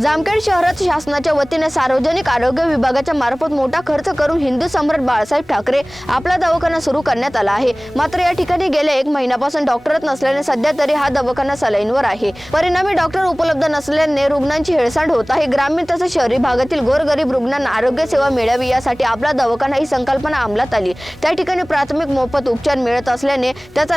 जामखेड शहरात शासनाच्या वतीने सार्वजनिक आरोग्य विभागाच्या मार्फत मोठा खर्च करून हिंदू सम्राट बाळासाहेब ठाकरे आपला दवाखाना सुरू करण्यात आला आहे. मात्र या ठिकाणी गेल्या एक महिन्यापासून डॉक्टरच नसल्याने सध्या तरी हा दवाखाना सलाईनवर आहे. परिणामी डॉक्टर उपलब्ध नसल्याने रुग्णांची हेळसांड होत आहे. ग्रामीण तसेच शहरी भागातील गोरगरीब रुग्णांना आरोग्य सेवा मिळावी यासाठी आपला दवाखाना ही संकल्पना अंमलात आली. त्या ठिकाणी प्राथमिक मोफत उपचार मिळत असल्याने त्याचा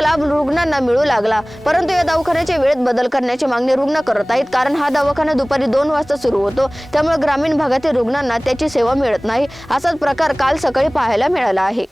लाभ रुग्णांना मिळू लागला. परंतु या दवाखान्याच्या वेळेत बदल करण्याची मागणी रुग्ण करत आहेत. कारण हा दवाखाना दुपारी दोन वाजता सुरू होतो. त्यामुळे ग्रामीण भागातील रुग्णांना त्याची सेवा मिळत नाही. असाच प्रकार काल सकाळी पाहायला मिळाला आहे.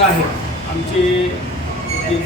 आहे. आमचे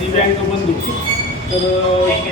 दिव्यांग बंधू. तर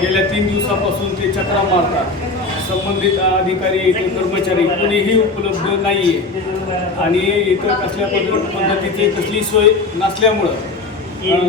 गेल्या तीन दिवसापासून ते चक्रा मारतात. संबंधित अधिकारी इथे कर्मचारी कुणीही उपलब्ध नाही आहे आणि इथं कसल्या पद्धतीची कसली सोय नसल्यामुळं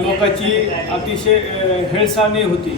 लोकांची अतिशय हेळसाणी होती.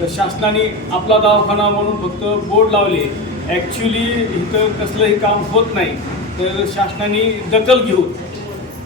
तर शासनाने आपला दवाखाना म्हणून फक्त बोर्ड लावले. ॲक्च्युली इथं कसलंही काम होत नाही तर शासनाने दखल घेऊन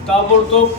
ताबडतोब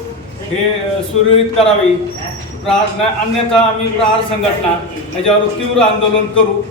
हे सुरळीत करावे. प्रहार नाही अन्यथा आम्ही प्रहार संघटना याच्यावर तीव्र आंदोलन करू.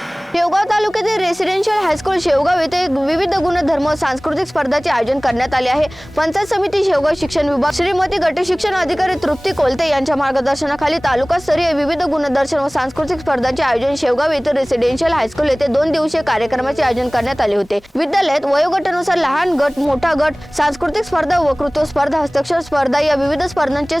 शेवगाव तालुक्यातील रेसिडेन्शियल हायस्कूल शेवगाव येथे विविध गुणधर्म सांस्कृतिक स्पर्धाचे आयोजन करण्यात आले आहे. पंचायत समिती शेवगाव शिक्षण विभाग श्रीमती गट शिक्षण अधिकारी तृप्ती कोलते यांच्या मार्गदर्शनाखाली तालुकास्तरीय विविध गुणदर्शन व सांस्कृतिक स्पर्धाचे आयोजन शेवगाव येथे रेसिडेन्शियल हायस्कूल येथे दोन दिवसीय कार्यक्रमाचे आयोजन करण्यात आले होते. विद्यालयात वयोगटानुसार लहान गट मोठा गट सांस्कृतिक स्पर्धा वक्तृत्व स्पर्धा हस्ताक्षर स्पर्धा या विविध स्पर्धांचे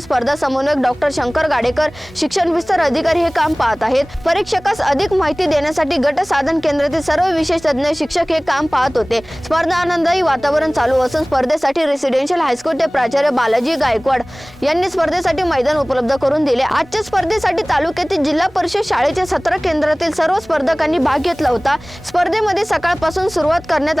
स्पर्धा समन्वयक डॉक्टर शंकर गाडेकर शिक्षण विस्तार अधिकारी हे काम पाहत आहेत. परीक्षकास अधिक माहिती देण्यासाठी गट साधन केंद्रातील सर्व विशेष तज्ज्ञ शिक्षक हे काम पाहत होते. स्पर्धा आनंददायी वातावरण चालू असून स्पर्धेसाठी रेसिडेन्शियल हायस्कूल ते प्राचार्य बालाजी गायकवाड यांनी स्पर्धेसाठी मैदान उपलब्ध करून दिले. आजच्या स्पर्धेसाठी तालुक्यातील जिल्हा परिषद शाळेच्या सतरा केंद्रातील सर्व स्पर्धकांनी भाग घेतला होता. स्पर्धेमध्ये सकाळपासून सुरुवात करण्यात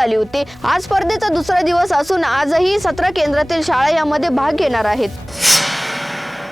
आली होती. आज स्पर्धेचा दुसरा दिवस असून आजही सतरा केंद्रातील शाळा यामध्ये भाग घेणार आहेत.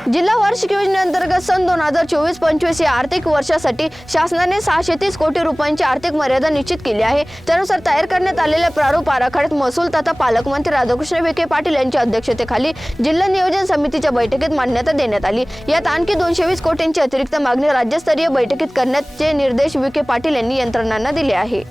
जिल्हा वार्षिक योजनेअंतर्गत सन दोन हजार चोवीस पंचवीस या आर्थिक वर्षासाठी शासनाने सहाशे तीस कोटी रुपयांची आर्थिक मर्यादा निश्चित केली आहे. त्यानुसार तयार करण्यात आलेल्या प्रारूप आराखड्यात महसूल तथा पालकमंत्री राधाकृष्ण विखे पाटील यांच्या अध्यक्षतेखाली जिल्हा नियोजन समितीच्या बैठकीत मान्यता देण्यात आली. यात आणखी दोनशे वीस कोटींची अतिरिक्त मागणी राज्यस्तरीय बैठकीत करण्याचे निर्देश विखे पाटील यांनी यंत्रणांना दिले आहे.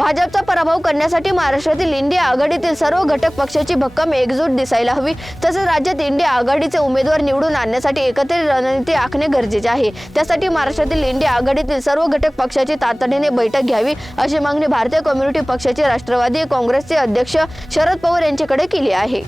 भाजपचा पराभव करण्यासाठी महाराष्ट्रातील इंडिया आघाडीतील सर्व घटक पक्षाची भक्कम एकजूट दिसायला हवी. तसेच राज्यात इंडिया आघाडीचे उमेदवार निवडून आणण्यासाठी एकत्रित रणनीती आखणे गरजेचे आहे. त्यासाठी महाराष्ट्रातील इंडिया आघाडीतील सर्व घटक पक्षाची तातडीने बैठक घ्यावी अशी मागणी भारतीय कम्युनिटी पक्षाचे राष्ट्रवादी काँग्रेसचे अध्यक्ष शरद पवार यांच्याकडे केली आहे.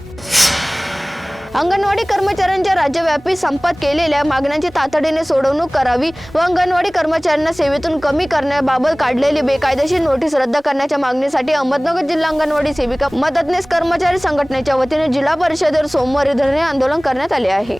अंगणवाडी कर्मचाऱ्यांच्या राज्यव्यापी संपात केलेल्या मागण्यांची तातडीने सोडवणूक करावी व अंगणवाडी कर्मचाऱ्यांना सेवेतून कमी करण्याबाबत काढलेली बेकायदेशीर नोटीस रद्द करण्याच्या मागणीसाठी अहमदनगर जिल्हा अंगणवाडी सेविका मदतनीस कर्मचारी संघटनेच्या वतीने जिल्हा परिषदेवर सोमवारी धरणे आंदोलन करण्यात आले आहे.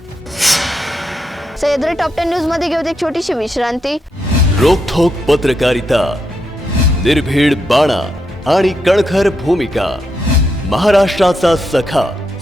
सह्याद्री टॉप टेन न्यूजमध्ये घेऊ एक छोटीशी विश्रांती. रोखोक पत्रकारिता निर्भीड बाणा आणि कणखर भूमिका महाराष्ट्राचा सखा.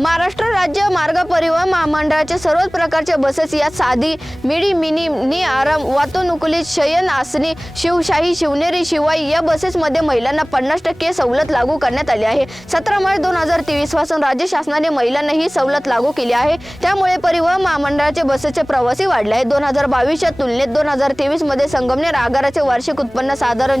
महाराष्ट्र राज्य मार्ग परिवहन महामंडळाच्या सर्वच प्रकारच्या बसेस या साधी मिडी मिनी नि आराम वातानुकूलित शयन आसनी शिवशाही शिवनेरी शिवाई या बसेसमध्ये महिलांना पन्नास टक्के सवलत लागू करण्यात आली आहे. सतरा मार्च दोन हजार तेवीसपासून राज्य शासनाने महिलांना ही सवलत लागू केली आहे. त्यामुळे परिवहन महामंडळाचे बसेसचे प्रवासी वाढले आहेत दोन हजार बावीसच्या तुलनेत दोन हजार तेवीसमध्ये संगमनेर आगाराचे वार्षिक उत्पन्न साधारण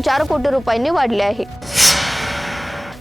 चार कोटी रुपयांनी वाढले आहे.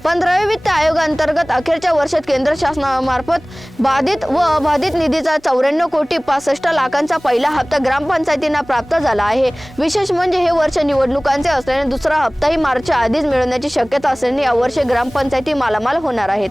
पंधराव्या वित्त आयोगाअंतर्गत अखेरच्या वर्षात केंद्र शासनामार्फत बाधित व अबाधित निधीचा चौऱ्याण्णव कोटी पासष्ट लाखांचा पहिला हप्ता ग्रामपंचायतींना प्राप्त झाला आहे. विशेष म्हणजे हे वर्ष निवडणुकांचे असल्याने दुसरा हप्ताही मार्चच्या आधीच मिळवण्याची शक्यता असल्याने यावर्षी ग्रामपंचायती मालामाल होणार आहेत.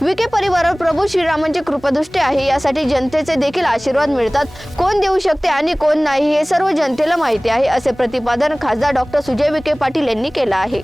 विखे परिवारावर प्रभू श्रीरामांची कृपादृष्टी आहे. यासाठी जनतेचे देखील आशीर्वाद मिळतात. कोण देऊ शकते आणि कोण नाही हे सर्व जनतेला माहिती आहे असे प्रतिपादन खासदार डॉक्टर सुजय विखे पाटील यांनी केलं आहे.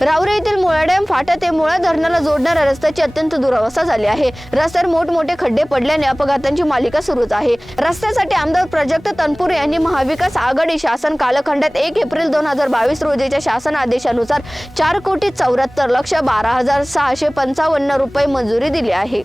रावरे येथील मुळाडॅम फाट्यात फाटा ते मुळा धरणाला जोडणाऱ्या रस्त्याची अत्यंत दुरावस्था झाली आहे. रस्त्यावर मोठमोठे खड्डे पडल्याने अपघातांची मालिका सुरूच आहे. रस्त्यासाठी आमदार प्राजक्त तनपुरे यांनी महाविकास आघाडी शासन कालखंडात एक एप्रिल दोन हजार बावीस रोजीच्या शासन आदेशानुसार चार कोटी चौऱ्याहत्तर लक्ष बारा हजार सहाशे पंचावन्न रुपये मंजुरी दिली आहे.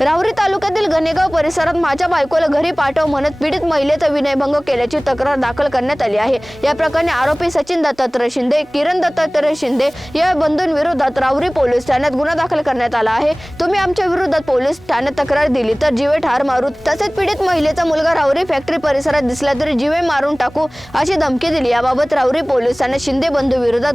राहुरी तालुक्यातील गणेगाव परिसरात माझ्या बायकोला घरी पाठव म्हणत पीडित महिलेचा विनयभंग केल्याची तक्रार दाखल करण्यात आली आहे. या प्रकरणी आरोपी सचिन दत्तात्रय शिंदे किरण दत्तात्रय शिंदे या बंधूंविरोधात राहुरी पोलीस ठाण्यात गुन्हा दाखल करण्यात आला आहे. तुम्ही आमच्या विरोधात पोलीस ठाण्यात तक्रार दिली तर जीवे ठार मारू. तसेच पीडित महिलेचा मुलगा राहुरी फॅक्टरी परिसरात दिसला तरी जीवे मारून टाकू अशी धमकी दिली. याबाबत राहुरी पोलीस ठाण्यात शिंदे बंधू विरोधात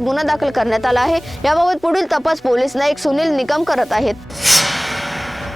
गुन्हा दाखल करण्यात आला आहे. याबाबत पुढील तपास पोलीस नाईक सुनील निकम करत आहेत.